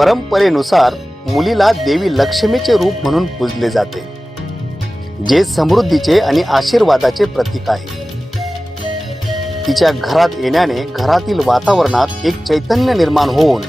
परंपरेनुसार मुलीला देवी लक्ष्मीचे रूप म्हणून पूजले जाते जे समृद्धीचे आणि आशीर्वादाचे प्रतीक आहे. तिच्या घरात येण्याने घरातील वातावरणात एक चैतन्य निर्माण होऊन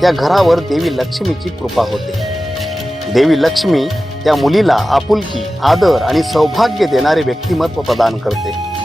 त्या घरावर देवी लक्ष्मीची कृपा होते. देवी लक्ष्मी त्या मुलीला आपुलकी आदर आणि सौभाग्य देणारे व्यक्तिमत्व प्रदान करते.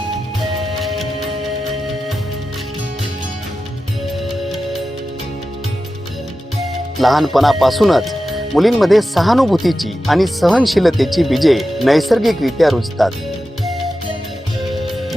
लहानपणापासूनच मुलींमध्ये सहानुभूतीची आणि सहनशीलतेची बीजे नैसर्गिकरित्या रुजतात.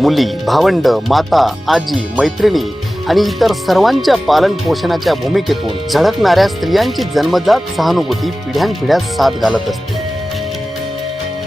मुली भावंड माता आजी मैत्रिणी आणि इतर सर्वांच्या पालन पोषणाच्या भूमिकेतून झळकणाऱ्या स्त्रियांची जन्मजात सहानुभूती पिढ्यानपिढ्या साथ घालत असते.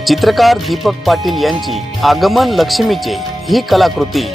चित्रकार दीपक पाटील यांची आगमन लक्ष्मीचे ही कलाकृती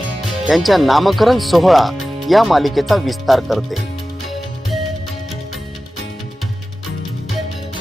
त्यांच्या नामकरण सोहळा या मालिकेचा विस्तार करते.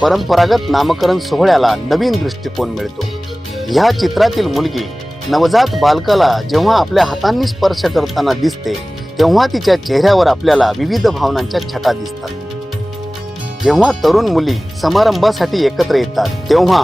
परंपरागत नामकरण सोहळ्याला नवीन दृष्टिकोन मिळतो. ह्या चित्रातील मुलगी नवजात बालकाला जेव्हा आपल्या हातांनी स्पर्श करताना दिसते तेव्हा तिच्या चेहऱ्यावर आपल्याला विविध भावनांच्या छटा दिसतात. जेव्हा तरुण मुली समारंभासाठी एकत्र येतात तेव्हा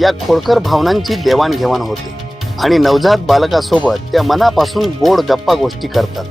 या खोडकर भावनांची देवाणघेवाण होते आणि नवजात बालकासोबत त्या मनापासून गोड गप्पा गोष्टी करतात.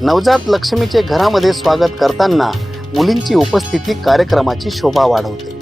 नवजात लक्ष्मीचे घरामध्ये स्वागत करताना मुलींची उपस्थिती कार्यक्रमाची शोभा वाढवते.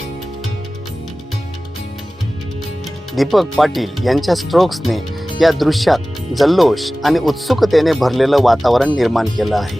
दीपक पाटील यांच्या स्ट्रोक्सने या दृश्यात जल्लोष आणि उत्सुकतेने भरलेलं वातावरण निर्माण केलं आहे.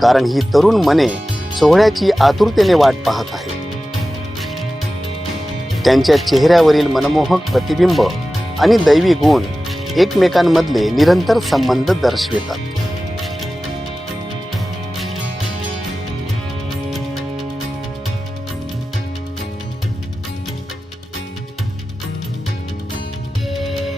कारण ही तरुण मने सोहळ्याची आतुरतेने वाट पाहत आहे त्यांच्या चेहऱ्यावरील मनमोहक प्रतिबिंब आणि दैवी गुण एकमेकांमधले निरंतर संबंध दर्शवितात.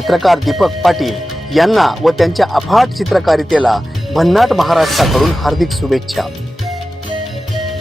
चित्रकार दीपक पाटील यांना व त्यांच्या अफाट चित्रकारितेला भन्नाट महाराष्ट्राकडून हार्दिक शुभेच्छा.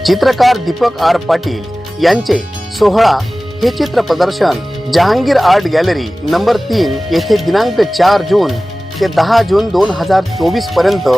चित्रकार दीपक आर पाटील यांचे सोहळा हे चित्र प्रदर्शन जहांगीर आर्ट गॅलरी नंबर तीन येथे दिनांक चार जून ते दहा जून दोन हजार चोवीसपर्यंत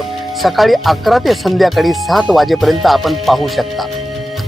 सकाळी अकरा ते संध्याकाळी सात वाजेपर्यंत आपण पाहू शकता.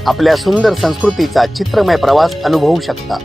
आपल्या सुंदर संस्कृतीचा चित्रमय प्रवास अनुभवू शकता.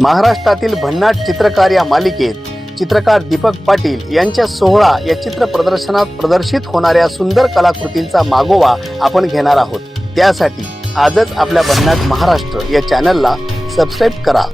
महाराष्ट्रातील भन्नाट चित्रकार या मालिकेत चित्रकार दीपक पाटील यांच्या सोहळा या चित्र प्रदर्शनात प्रदर्शित होणाऱ्या सुंदर कलाकृतींचा मागोवा आपण घेणार आहोत. त्यासाठी आजच आपल्या भन्नाट महाराष्ट्र या चॅनलला सबस्क्राईब करा.